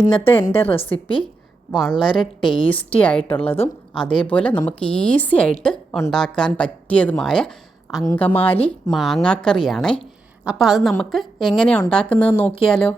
ഇന്നത്തെ എന്റെ റെസിപ്പി വളരെ ടേസ്റ്റി ആയിട്ടുള്ളതും അതേപോലെ നമുക്ക് ഈസി ആയിട്ട് ഉണ്ടാക്കാൻ പറ്റിയതുമായ അങ്കമാലി മാങ്ങാക്കറിയാണേ. അപ്പോൾ അത് നമുക്ക് എങ്ങനെ ഉണ്ടാക്കുന്നത് നോക്കിയാലോ?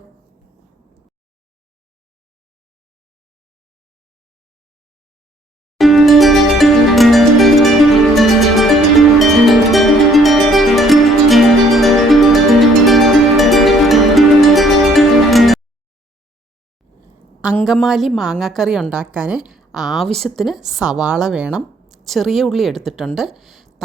അങ്കമാലി മാങ്ങാക്കറി ഉണ്ടാക്കാൻ ആവശ്യത്തിന് സവാള വേണം. ചെറിയ ഉള്ളി എടുത്തിട്ടുണ്ട്.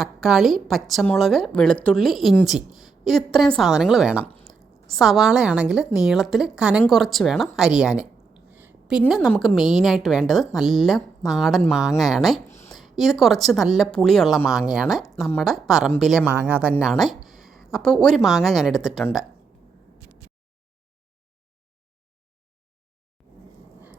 തക്കാളി പച്ചമുളക് വെളുത്തുള്ളി ഇഞ്ചി. ഇത് ഇത്രയും സാധനങ്ങൾ വേണം. സവാളയാണെങ്കിൽ നീളത്തിൽ കനം കുറച്ച് വേണം അരിയാൻ. പിന്നെ നമുക്ക് മെയിനായിട്ട് വേണ്ടത് നല്ല നാടൻ മാങ്ങയാണ്. ഇത് കുറച്ച് നല്ല പുളിയുള്ള മാങ്ങയാണ്. നമ്മുടെ പറമ്പിലെ മാങ്ങ തന്നെയാണ്. അപ്പോൾ ഒരു മാങ്ങ ഞാൻ എടുത്തിട്ടുണ്ട്.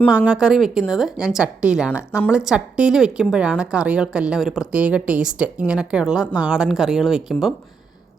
മാങ്ങാക്കറി വെക്കുന്നത് ഞാൻ ചട്ടിയിലാണ്. നമ്മൾ ചട്ടിയിൽ വെക്കുമ്പോഴാണ് കറികൾക്കെല്ലാം ഒരു പ്രത്യേക ടേസ്റ്റ്. ഇങ്ങനെയൊക്കെയുള്ള നാടൻ കറികൾ വെക്കുമ്പം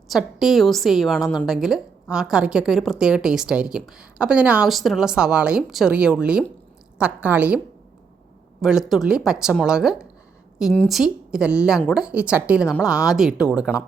ചട്ടി യൂസ് ചെയ്യുവാണെന്നുണ്ടെങ്കിൽ ആ കറിക്കൊക്കെ ഒരു പ്രത്യേക ടേസ്റ്റ് ആയിരിക്കും. അപ്പോൾ ഞാൻ ആവശ്യത്തിനുള്ള സവാളയും ചെറിയ ഉള്ളിയും തക്കാളിയും വെളുത്തുള്ളി പച്ചമുളക് ഇഞ്ചി ഇതെല്ലാം കൂടെ ഈ ചട്ടിയിൽ നമ്മൾ ആദ്യം ഇട്ട് കൊടുക്കണം.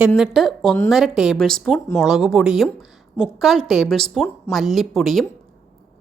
എന്നിട്ട് ഒന്നര ടേബിൾ സ്പൂൺ മുളക് പൊടിയും മുക്കാൽ ടേബിൾ സ്പൂൺ മല്ലിപ്പൊടിയും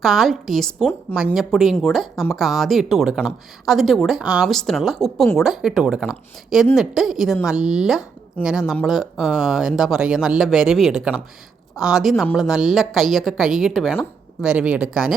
കാൽ ടീസ്പൂൺ മഞ്ഞൾപ്പൊടിയും കൂടെ നമുക്ക് ആദ്യം ഇട്ട് കൊടുക്കണം. അതിന്റെ കൂടെ ആവശ്യത്തിനുള്ള ഉപ്പും കൂടെ ഇട്ട് കൊടുക്കണം. എന്നിട്ട് ഇത് നല്ല ഇങ്ങനെ നമ്മൾ എന്താ പറയുക നല്ല വരവി എടുക്കണം ആദ്യം നമ്മൾ നല്ല കൈയൊക്കെ കഴുകിയിട്ട് വേണം വരവി എടുക്കാൻ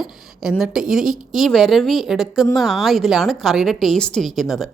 എന്നിട്ട് ഇത് ഈ വരവി എടുക്കുന്ന ആ ഇതിലാണ് കറിയുടെ ടേസ്റ്റ് ഇരിക്കുന്നത്.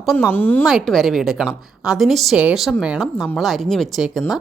അപ്പം നന്നായിട്ട് വരവി എടുക്കണം അതിന് ശേഷം വേണം നമ്മൾ അരിഞ്ഞു വെച്ചേക്കുന്ന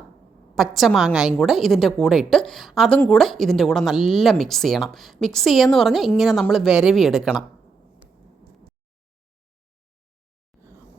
പച്ചമാങ്ങായും കൂടെ ഇതിന്റെ കൂടെ ഇട്ട് അതും കൂടെ ഇതിന്റെ കൂടെ നല്ല മിക്സ് ചെയ്യണം. മിക്സ് ചെയ്യുകയെന്ന് പറഞ്ഞാൽ ഇങ്ങനെ നമ്മൾ വരവിയെടുക്കണം.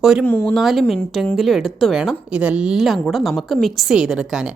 ഒരു മൂന്നാൽ മിനിറ്റെങ്കിലും എടുത്ത് വേണം ഇതെല്ലാം കൂടെ നമുക്ക് മിക്സ് ചെയ്തെടുക്കാൻ.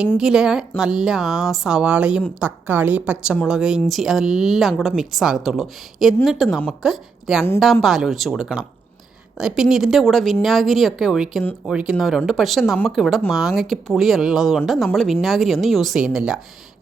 എങ്കിലേ നല്ല ആ സവാളയും തക്കാളി പച്ചമുളക് ഇഞ്ചി അതെല്ലാം കൂടെ മിക്സ് ആകത്തുള്ളൂ. എന്നിട്ട് നമുക്ക് രണ്ടാം പാലൊഴിച്ച് കൊടുക്കണം. പിന്നെ ഇതിന്റെ കൂടെ വിനാഗിരിയൊക്കെ ഒഴിക്കുന്ന ഒഴിക്കുന്നവരുണ്ട്. പക്ഷെ നമുക്കിവിടെ മാങ്ങയ്ക്ക് പുളി ഉള്ളതുകൊണ്ട് നമ്മൾ വിനാഗിരി ഒന്നും യൂസ് ചെയ്യുന്നില്ല.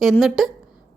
എന്നിട്ട്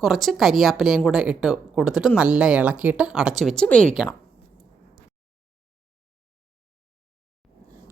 കുറച്ച് കരിയാപ്പിലയും കൂടെ ഇട്ട് കൊടുത്തിട്ട് നല്ല ഇളക്കിയിട്ട് അടച്ചു വെച്ച് വേവിക്കണം.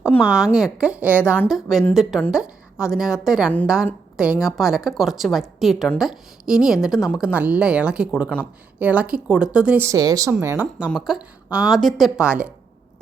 മാങ്ങയൊക്കെ ഏതാണ്ട് വെന്തിട്ടുണ്ട്. അതിനകത്തെ രണ്ടാം തേങ്ങാപ്പാലൊക്കെ കുറച്ച് വറ്റിയിട്ടുണ്ട്. ഇനി എന്നിട്ട് നമുക്ക് നല്ല ഇളക്കി കൊടുക്കണം. ഇളക്കി കൊടുത്തതിന് ശേഷം വേണം നമുക്ക് ആദ്യത്തെ പാൽ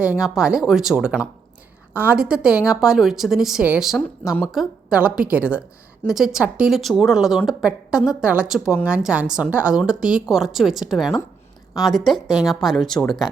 തേങ്ങാപ്പാൽ ഒഴിച്ചു കൊടുക്കണം. ആദ്യത്തെ തേങ്ങാപ്പാൽ ഒഴിച്ചതിന് ശേഷം നമുക്ക് തിളപ്പിക്കരുത്. എന്നുവെച്ചാൽ ചട്ടിയിൽ ചൂടുള്ളതുകൊണ്ട് പെട്ടെന്ന് തിളച്ച് പൊങ്ങാൻ ചാൻസ് ഉണ്ട്. അതുകൊണ്ട് തീ കുറച്ച് വെച്ചിട്ട് വേണം ആദ്യത്തെ തേങ്ങാപ്പാൽ ഒഴിച്ചു കൊടുക്കാൻ.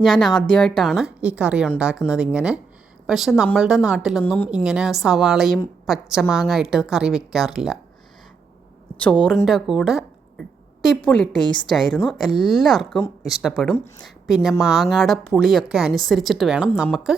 ഞാൻ ആദ്യമായിട്ടാണ് ഈ കറി ഉണ്ടാക്കുന്നത് ഇങ്ങനെ. പക്ഷെ നമ്മളുടെ നാട്ടിലൊന്നും ഇങ്ങനെ സവാളയും പച്ചമാങ്ങ ഇട്ട് കറി വെക്കാറില്ല. ചോറിന്റെ കൂടെ അടിപൊളി ടേസ്റ്റ് ആയിരുന്നു എല്ലാവർക്കും ഇഷ്ടപ്പെടും. പിന്നെ മാങ്ങയുടെ പുളിയൊക്കെ അനുസരിച്ചിട്ട് വേണം നമുക്ക്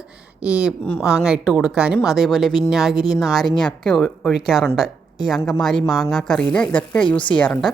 ഈ മാങ്ങ ഇട്ട് കൊടുക്കാനും. അതേപോലെ വിനാഗിരി നാരങ്ങയൊക്കെ ഒഴിക്കാറുണ്ട്. ഈ അങ്കമാലി മാങ്ങ കറിയിൽ ഇതൊക്കെ യൂസ് ചെയ്യാറുണ്ട്.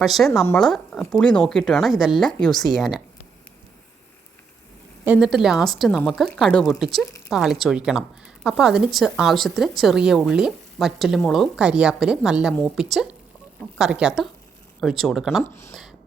പക്ഷേ നമ്മൾ പുളി നോക്കിയിട്ട് വേണം ഇതെല്ലാം യൂസ് ചെയ്യാൻ എന്നിട്ട് ലാസ്റ്റ് നമുക്ക് കടുവ് പൊട്ടിച്ച് താളിച്ചൊഴിക്കണം. അപ്പോൾ അതിന് ആവശ്യത്തിന് ചെറിയ ഉള്ളിയും വറ്റലുമുളകും കരിയാപ്പിലയും നല്ല മൂപ്പിച്ച് കറിക്കകത്ത് ഒഴിച്ചു കൊടുക്കണം.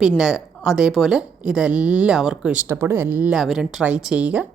പിന്നെ അതേപോലെ ഇതെല്ലാവർക്കും ഇഷ്ടപ്പെടും. എല്ലാവരും ട്രൈ ചെയ്യുക.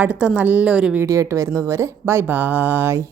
അടുത്ത നല്ലൊരു വീഡിയോ ആയിട്ട് വരുന്നത് വരെ ബൈ ബായ്